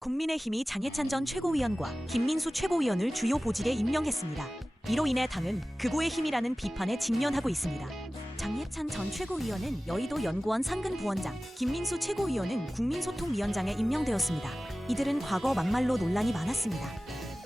국민의힘이 장해찬 전 최고위원과 김민수 최고위원을 주요 보직에 임명했습니다. 이로 인해 당은 극우의 힘이라는 비판에 직면하고 있습니다. 장해찬 전 최고위원은 여의도 연구원 상근 부원장, 김민수 최고위원은 국민소통위원장에 임명되었습니다. 이들은 과거 막말로 논란이 많았습니다.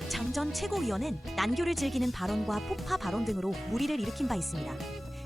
장 전 최고위원은 난교를 즐기는 발언과 폭파 발언 등으로 무리를 일으킨 바 있습니다.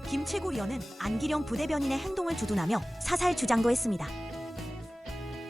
김 최고위원은 안기령 부대변인의 행동을 주둔하며 사살 주장도 했습니다.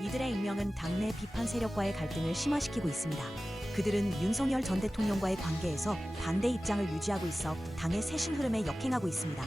이들의 임명은 당내 비판 세력과의 갈등을 심화시키고 있습니다. 그들은 윤석열 전 대통령과의 관계에서 반대 입장을 유지하고 있어 당의 새신 흐름에 역행하고 있습니다.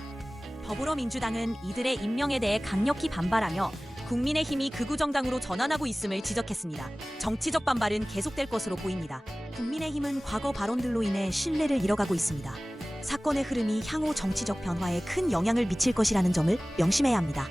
더불어민주당은 이들의 임명에 대해 강력히 반발하며 국민의힘이 극우 정당으로 전환하고 있음을 지적했습니다. 정치적 반발은 계속될 것으로 보입니다. 국민의힘은 과거 발언들로 인해 신뢰를 잃어가고 있습니다. 사건의 흐름이 향후 정치적 변화에 큰 영향을 미칠 것이라는 점을 명심해야 합니다.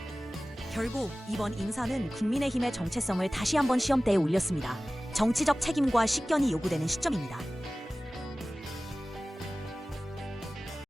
결국 이번 인사는 국민의힘의 정체성을 다시 한번 시험대에 올렸습니다. 정치적 책임과 식견이 요구되는 시점입니다.